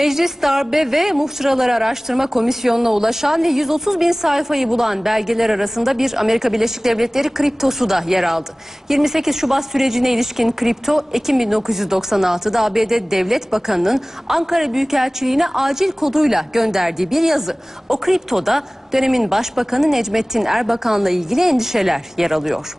Meclis Darbe ve Muhtıraları Araştırma Komisyonu'na ulaşan ve 130 bin sayfayı bulan belgeler arasında bir Amerika Birleşik Devletleri kriptosu da yer aldı. 28 Şubat sürecine ilişkin kripto Ekim 1996'da ABD Devlet Bakanı'nın Ankara Büyükelçiliğine acil koduyla gönderdiği bir yazı. O kriptoda dönemin Başbakanı Necmettin Erbakan'la ilgili endişeler yer alıyor.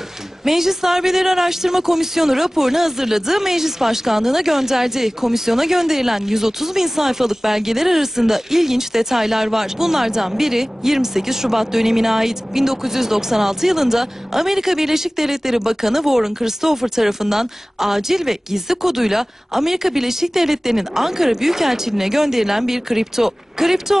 Meclis Darbeleri Araştırma Komisyonu raporunu hazırladığı meclis başkanlığına gönderdi. Komisyona gönderilen 130 bin sayfalık belgeler arasında ilginç detaylar var. Bunlardan biri 28 Şubat dönemine ait. 1996 yılında Amerika Birleşik Devletleri Bakanı Warren Christopher tarafından acil ve gizli koduyla Amerika Birleşik Devletleri'nin Ankara Büyükelçiliğine gönderilen bir kripto. Kripto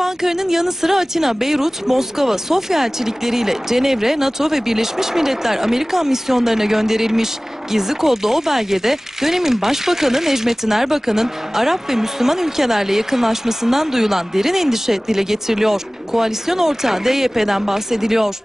Ankara'nın yanı sıra Atina, Beyrut, Moskova, Sofya elçilikleriyle Cenevre, NATO ve Birleşmiş Milletler Amerikan misyonlarına gönderilmiş. Gizli kodlu o belgede dönemin Başbakanı Necmettin Erbakan'ın Arap ve Müslüman ülkelerle yakınlaşmasından duyulan derin endişe dile getiriliyor. Koalisyon ortağı DYP'den bahsediliyor.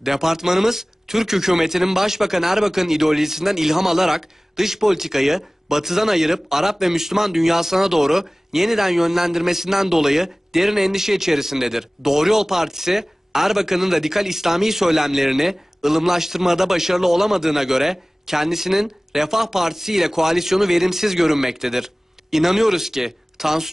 Departmanımız Türk hükümetinin Başbakan Erbakan'ın ideolojisinden ilham alarak dış politikayı batıdan ayırıp Arap ve Müslüman dünyasına doğru yeniden yönlendirmesinden dolayı derin endişe içerisindedir. Doğru Yol Partisi Erbakan'ın radikal İslami söylemlerini ılımlaştırmada başarılı olamadığına göre kendisinin Refah Partisi ile koalisyonu verimsiz görünmektedir. İnanıyoruz ki Tansu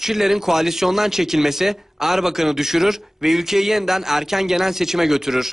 Çiller'in koalisyondan çekilmesi Erbakan'ı düşürür ve ülkeyi yeniden erken genel seçime götürür.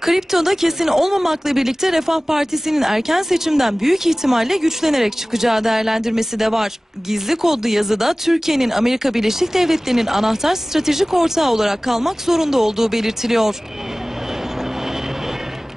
Kriptoda kesin olmamakla birlikte Refah Partisi'nin erken seçimden büyük ihtimalle güçlenerek çıkacağı değerlendirmesi de var. Gizli kodlu yazıda Türkiye'nin Amerika Birleşik Devletleri'nin anahtar stratejik ortağı olarak kalmak zorunda olduğu belirtiliyor.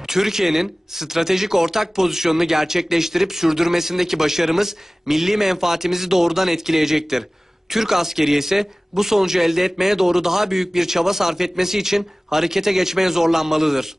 Türkiye'nin stratejik ortak pozisyonunu gerçekleştirip sürdürmesindeki başarımız milli menfaatimizi doğrudan etkileyecektir. Türk askeriyesi bu sonucu elde etmeye doğru daha büyük bir çaba sarf etmesi için harekete geçmeye zorlanmalıdır.